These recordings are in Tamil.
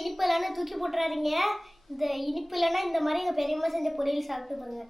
இனிப்பு இல்லைன்னா தூக்கி போட்டுறாதீங்க. இந்த இனிப்பு இல்லைன்னா இந்த மாதிரி எங்கள் பெரியம்மா செஞ்ச பொரியல் சாப்பிட்டு பாருங்க.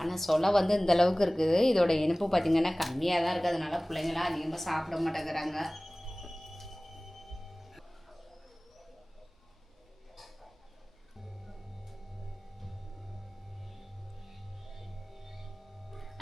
ஆனால் சொல்ல வந்து இந்த அளவுக்கு இருக்குது. இதோட இனிப்பு பார்த்தீங்கன்னா கம்மியாக தான் இருக்குது. அதனால பிள்ளைங்களாம் அதிகமாக சாப்பிட மாட்டேங்கிறாங்க.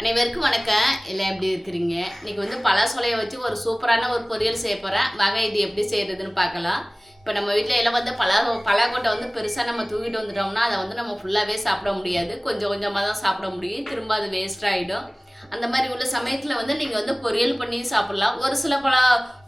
அனைவருக்கும் வணக்கம். எல்லாம் எப்படி இருக்கிறீங்க? இன்னைக்கு வந்து பல சொலையை வச்சு ஒரு சூப்பரான ஒரு பொரியல் செய்ய போகிறேன் வாங்க இது எப்படி செய்யறதுன்னு பார்க்கலாம். இப்போ நம்ம வீட்டில் எல்லாம் வந்து பலா பலாக்கொட்டை வந்து பெருசாக நம்ம தூக்கிட்டு வந்துட்டோம்னா அதை வந்து நம்ம ஃபுல்லாகவே சாப்பிட முடியாது. கொஞ்சம் கொஞ்சமாக தான் சாப்பிட முடியும். திரும்ப அது வேஸ்ட் ஆகிடும் அந்த மாதிரி உள்ள சமயத்தில் வந்து நீங்கள் வந்து பொரியல் பண்ணி சாப்பிட்லாம். ஒரு சில பலா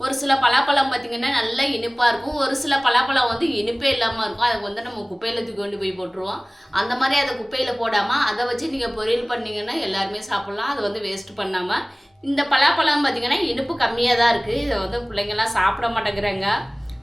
ஒரு சில பலாப்பழம் பார்த்தீங்கன்னா நல்லா இனிப்பாக இருக்கும். ஒரு சில பலாப்பழம் வந்து இனிப்பே இல்லாமல் இருக்கும். அதை வந்து நம்ம குப்பையில் தூக்கி கொண்டு போய் போட்டுருவோம். அந்த மாதிரி அதை குப்பையில் போடாமல் அதை வச்சு நீங்கள் பொரியல் பண்ணிங்கன்னா எல்லாருமே சாப்பிட்லாம். அதை வந்து வேஸ்ட் பண்ணாமல் இந்த பலாப்பழம் பார்த்திங்கன்னா இனிப்பு கம்மியாக தான் இருக்குது இதை வந்து பிள்ளைங்கள்லாம் சாப்பிட மாட்டேங்கிறாங்க.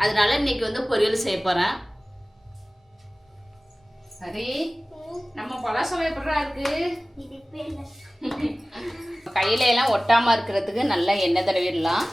அதனால இன்னைக்கு வந்து பொரியல் செய்ய போகிறேன் சரி. நம்ம பலாசலம் எப்படா இருக்கு? கையில எல்லாம் ஒட்டாமல் இருக்கிறதுக்கு நல்லா எண்ணெய் தடவிடலாம்.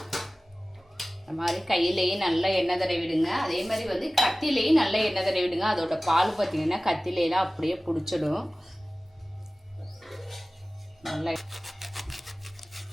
இந்த மாதிரி கையிலையும் நல்லா எண்ணெய் தடவிடுங்க. அதே மாதிரி வந்து கத்திலையும் நல்லா எண்ணெய் தடவிடுங்க. அதோட பால் பார்த்தீங்கன்னா கத்திலையெல்லாம் அப்படியே பிடிச்சிடும். நல்லா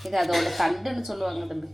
இது அதோட தண்டுன்னு சொல்லுவாங்க தம்பி.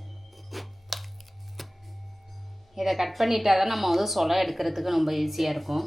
இதை கட் பண்ணிட்டா தான் நம்ம வந்து சொலை எடுக்கிறதுக்கு ரொம்ப ஈஸியாக இருக்கும்.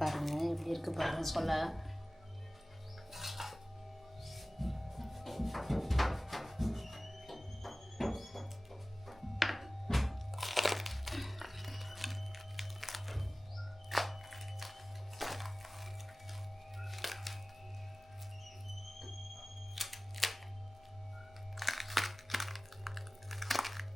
பாருங்கள் எப்படி இருக்குது பாருங்கள் சொல்ல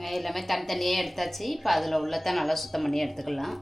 பாருங்க எல்லாமே தனித்தனியாக எடுத்தாச்சு. இப்போ அதில் உள்ளதை நல்லா சுத்தம் பண்ணி எடுத்துக்கலாம்.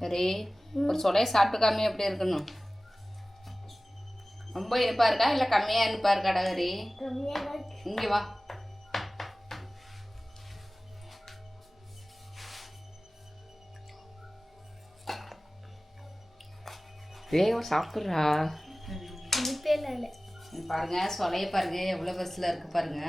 சரி ஒரு சொலையை சாப்பிட்டுக்காம எப்படி இருக்கணும்? ரொம்ப இனிப்பா இருக்கா? இல்லை கம்மியாக இனிப்பா இருக்காடா ஹரி இங்கே வா. வேகம் சாப்பிட்றா. பாருங்க சொலையை பாருங்க எவ்வளோ பெருசில் இருக்குது பாருங்க.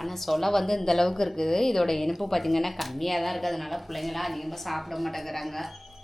ஆனால் சொலை வந்து இந்த அளவுக்கு இருக்குது. இதோட இனிப்பு பார்த்தீங்கன்னா கம்மியாக தான் இருக்குது அதனால பிள்ளைங்களாம் அதிகமாக சாப்பிட மாட்டேங்கிறாங்க.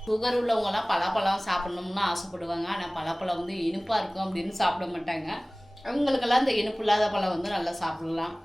சுகர் உள்ளவங்கலாம் பலாப்பழம் சாப்பிடணும்னு ஆசைப்படுவாங்க. ஆனால் பலாப்பழம் வந்து இனிப்பாக இருக்கும் அப்படின்னு சாப்பிட மாட்டாங்க. அவங்களுக்கெல்லாம் இந்த இனிப்பு இல்லாத பழம் வந்து நல்லா சாப்பிடலாம்.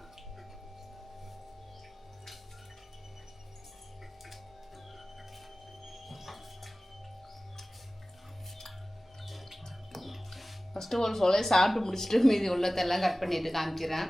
ஃபஸ்ட்டு ஒரு சொலையை சாப்பிட்டு முடிச்சுட்டு மீதி உள்ளதெல்லாம் கட் பண்ணிட்டு காமிக்கிறேன்.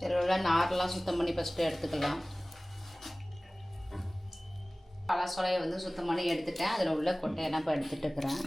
தெருவில் நார்லாம் சுத்தம் பண்ணி ஃபஸ்ட்டு எடுத்துக்கலாம். பல சொலையை வந்து சுத்தம் பண்ணி எடுத்துட்டேன். அதில் உள்ள கொட்டையெல்லாம் இப்போ எடுத்துகிட்டு இருக்கிறேன்.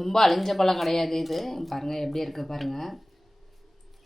ரொம்ப அழிஞ்ச பழம் கிடையாது இது. பாருங்கள் எப்படி இருக்குது பாருங்கள்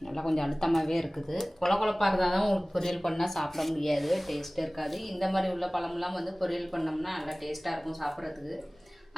நல்லா கொஞ்சம் அழுத்தமாகவே இருக்குது. கொல கொலப்பாக இருந்தால் தான் உங்களுக்கு பொரியல் பண்ணால் சாப்பிட முடியாது. டேஸ்ட்டே இருக்காது. இந்த மாதிரி உள்ள பழமெல்லாம் வந்து பொரியல் பண்ணோம்னா நல்லா டேஸ்ட்டாக இருக்கும் சாப்பிட்றதுக்கு.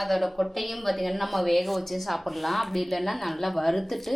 அதோட கொட்டையும் பார்த்திங்கன்னா நம்ம வேக வச்சு சாப்பிட்லாம். அப்படி இல்லைன்னா நல்லா வறுத்துட்டு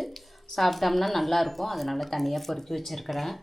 சாப்பிட்டோம்னா நல்லாயிருக்கும் அதனால் தனியாக பொறுக்கி வச்சுருக்கிறேன்.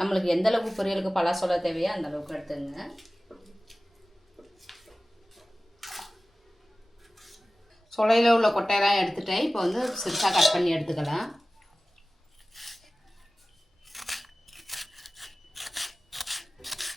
நம்மளுக்கு எந்த அளவுக்கு பொரியலுக்கு சொல்ல தேவையோ அந்த அளவுக்கு எடுத்துங்க சுளையில் உள்ள கொட்டையெல்லாம் எடுத்துட்டேன். இப்போ வந்து சிறுசாக கட் பண்ணி எடுத்துக்கலாம்.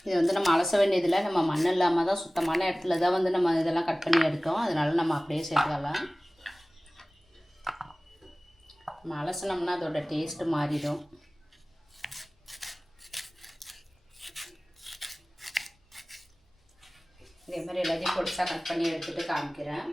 இது வந்து நம்ம அலச வேண்டியதில்லை. நம்ம மண் இல்லாமல் தான் சுத்தமான இடத்துல தான் வந்து நம்ம இதெல்லாம் கட் பண்ணி எடுத்தோம். அதனால நம்ம அப்படியே சேர்த்துக்கலாம். நம்ம அலசினோம்னா அதோட டேஸ்ட்டு மாறிடும். இதே மாதிரி எல்லாத்தையும் பொடிசாக கட் பண்ணி எடுத்துகிட்டு காமிக்கிறேன்.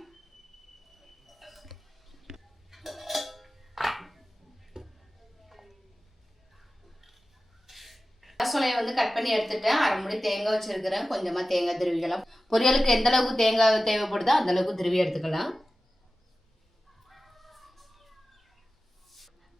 ரசோலையை வந்து கட் பண்ணி எடுத்துட்டேன். அரை முடி தேங்காய் வச்சிருக்கிறேன். கொஞ்சமாக தேங்காய் திருவிக்கலாம். பொரியலுக்கு எந்த அளவுக்கு தேங்காய் தேவைப்படுதோ அந்த அளவுக்கு திருவி எடுத்துக்கலாம்.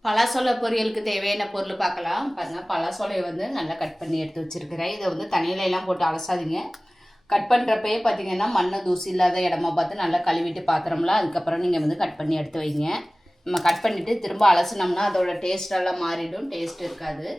பலாசோலை பொரியலுக்கு தேவையான பொருள் பார்க்கலாம். பாருங்கள் பலாசோலையை வந்து நல்லா கட் பண்ணி எடுத்து வச்சுருக்கிறேன். இதை வந்து தண்ணியில எல்லாம் போட்டு அலசாதீங்க. கட் பண்ணுறப்பயே பார்த்தீங்கன்னா மண்ணை தூசி இல்லாத இடமா பார்த்து நல்லா கழுவிட்டு பாத்திரம்லாம். அதுக்கப்புறம் நீங்கள் வந்து கட் பண்ணி எடுத்து வைங்க. நம்ம கட் பண்ணிவிட்டு திரும்ப அலசினோம்னா அதோட டேஸ்டெல்லாம் மாறிடும். டேஸ்ட் இருக்காது.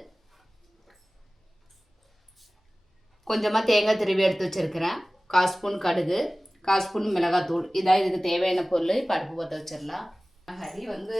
கொஞ்சமாக தேங்காய் திருவி எடுத்து வச்சுருக்கிறேன். கால் ஸ்பூன் கடுகு கால் ஸ்பூன் மிளகாத்தூள். இதான் இதுக்கு தேவையான பொருள். இப்போ அடுப்பு பற்ற வச்சிடலாம். ஹரி வந்து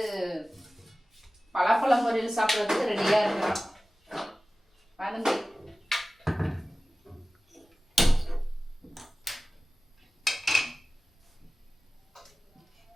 பலாப்பழம் பொரியல் சாப்பிட்றதுக்கு ரெடியாக இருக்கிறான். பாருங்க.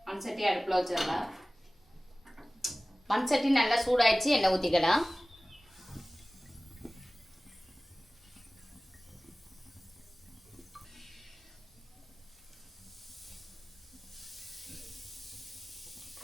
மண் சட்டி அடுப்பில் வச்சிடலாம். மண் சட்டி நல்லா சூடாயிடுச்சு எண்ணெய் ஊற்றிக்கலாம்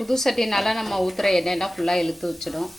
புது சட்டினால நம்ம ஊற்றுற எண்ணெயெல்லாம் ஃபுல்லாக இழுத்து வச்சிடும்.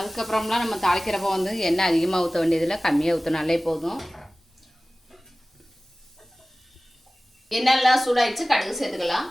அதுக்கப்புறம்லாம் நம்ம தாளிக்கிறப்போ வந்து எண்ணெய் அதிகமாக ஊற்ற வேண்டியதில்லை கம்மியாக ஊற்றினாலே போதும். எண்ணெய்லாம் சூடாயிடுச்சு கடுகு சேர்த்துக்கலாம்.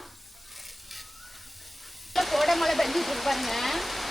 கோடமலை மழை பெஞ்சிட்டு இருப்பாங்க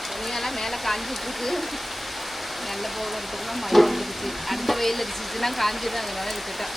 துணியெல்லாம் மேலே காஞ்சிட்ருக்கு நல்ல போகிறதுக்குலாம் மழை வந்துருச்சு. அடுத்த வெயில் அடிச்சிச்சுன்னா காஞ்சிடும் அதனால விட்டுட்டேன்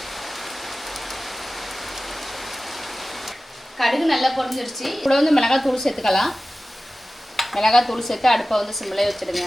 கடுகு நல்லா பொரிஞ்சிருச்சு. கூட வந்து மிளகாய் தூள் சேர்த்துக்கலாம். மிளகாய் தூள் சேர்த்து அடுப்பை வந்து சிம்மிலே வச்சுடுங்க.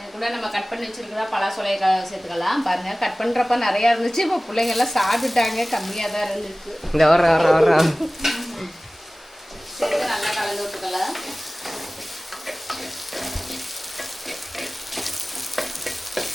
இது கூட நம்ம கட் பண்ணி வச்சிருக்கிற பலாசொலையை சேர்த்துக்கலாம். பாருங்க கட் பண்ணுறப்ப நிறையா இருந்துச்சு. இப்போ பிள்ளைங்க எல்லாம் சாப்பிட்டுட்டாங்க. கம்மியாக தான் இருந்துச்சு இந்த வர வர வர நல்லா கலந்து விட்டுக்கலாம்.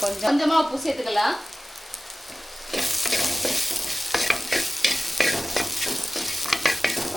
கொஞ்சம் கொஞ்சமாக உப்பு சேர்த்துக்கலாம்.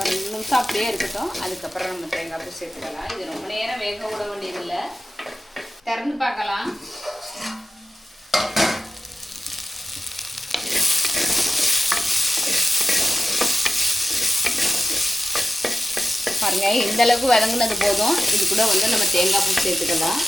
ரெண்டு நிமிஷம் அப்படியே இருக்கட்டும். அதுக்கப்புறம் நம்ம தேங்காய் பூ சேர்த்துக்கலாம். இது ரொம்ப நேரம் வேக விட வேண்டியதில்லை. திறந்து பார்க்கலாம். பாருங்க இந்த அளவுக்கு வதங்கினது போதும். இது கூட வந்து நம்ம தேங்காய் பூ சேர்த்துக்கலாம்.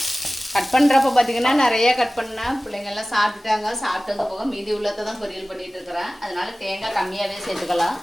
கட் பண்ணுறப்ப பார்த்தீங்கன்னா நிறைய கட் பண்ணேன் பிள்ளைங்கள்லாம் சாப்பிட்டுட்டாங்க. சாப்பிட்டது போக மீதி உள்ளத்தை தான் பொரியல் பண்ணிகிட்டு இருக்கிறேன். அதனால தேங்காய் கம்மியாகவே சேர்த்துக்கலாம்.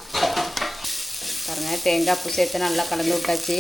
பாருங்க தேங்காய் பூ சேர்த்து நல்லா கலந்து விட்டாச்சு.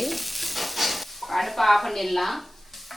அடுப்பை ஆஃப் பண்ணிடலாம்.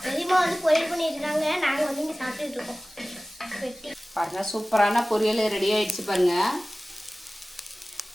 பெரியம்மா வந்து பொரியல் பண்ணிட்டு இருக்காங்க நாங்கள் வந்து இங்கே சாப்பிட்டுட்டு இருக்கோம். வெட்டி. பாருங்க சூப்பரான பொரியல் ரெடி ஆயிடுச்சு பாருங்க.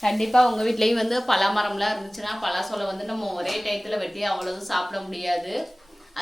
கண்டிப்பாக உங்கள் வீட்லேயும் வந்து பலாமரம்லாம் இருந்துச்சுன்னா பலாசோலை வந்து நம்ம ஒரே டயத்தில் வெட்டி அவ்வளவு சாப்பிட முடியாது.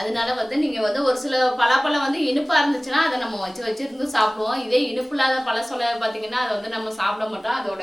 அதனால வந்து நீங்கள் வந்து ஒரு சில பலாப்பழம் வந்து இனிப்பாக இருந்துச்சுன்னா அதை நம்ம வச்சு வச்சிருந்து சாப்பிடுவோம். இதே இனிப்பு இல்லாத பழசொலை பார்த்தீங்கன்னா அதை வந்து நம்ம சாப்பிட மாட்டோம். அதோட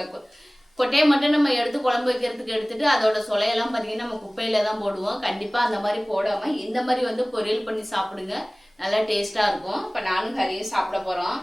கொட்டையை மட்டும் நம்ம எடுத்து குழம்பு வைக்கிறதுக்கு எடுத்துட்டு அதோட சொலையெல்லாம் பார்த்தீங்கன்னா நம்ம குப்பையில தான் போடுவோம். கண்டிப்பாக அந்த மாதிரி போடாமல் இந்த மாதிரி வந்து பொரியல் பண்ணி சாப்பிடுங்க. நல்லா டேஸ்ட்டாக இருக்கும். இப்போ நானும் கறியும் சாப்பிட போகிறோம்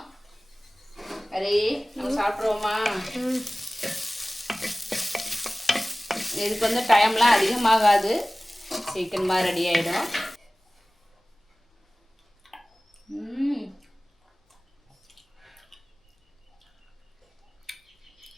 கறி நம்ம சாப்பிட்ருவோமா இதுக்கு வந்து டைம்லாம் அதிகமாகாது. சீக்கிரமாக ரெடி ஆகிடும்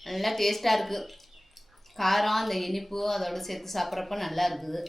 நல்லா டேஸ்ட்டாக இருக்குது காரம் அந்த இனிப்பு அதோட சேர்த்து சாப்பிட்றப்ப நல்லா இருக்குது.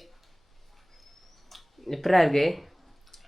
எப்படா இருக்கு?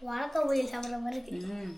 வாழைக்காய் பொரியல் சாப்பிட்ற மாதிரி இருக்கு. ம்.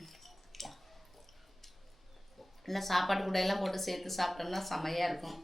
நல்லா சாப்பாடு கூட எல்லாம் போட்டு சேர்த்து சாப்பிட்டோம்னா செமையாக இருக்கும்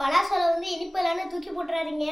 பலாசோலை வந்து இனிப்பு இல்லைன்னா தூக்கி போட்டுறாதீங்க.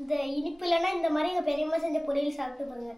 இந்த இனிப்பு இல்லைன்னா இந்த மாதிரி எங்கள் பெரியம்மா செஞ்ச பொரியல் சாப்பிட்டு பாருங்க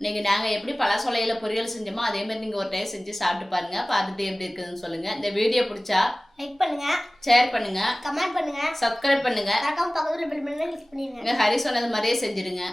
இன்னைக்கு நாங்கள் எப்படி பலாசொலையில் பொரியல் செஞ்சோமோ அதே மாதிரி நீங்கள் ஒரு டைம் செஞ்சு சாப்பிட்டு பாருங்க. பார்த்துட்டு எப்படி இருக்குதுன்னு சொல்லுங்கள் இந்த வீடியோ பிடிச்சா லைக் பண்ணுங்க. ஷேர் பண்ணுங்கள் கமெண்ட் பண்ணுங்க. சப்ஸ்கிரைப் பண்ணுங்கள் மறக்காம பக்கத்துல பெல் கிளிக் பண்ணிடுங்க ஹரி சொன்னது மாதிரியே செஞ்சிடுங்க.